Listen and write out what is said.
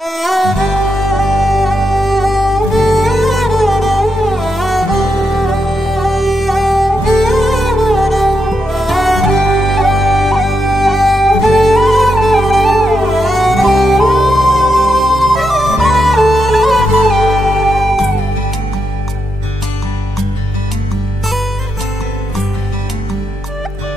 Uh...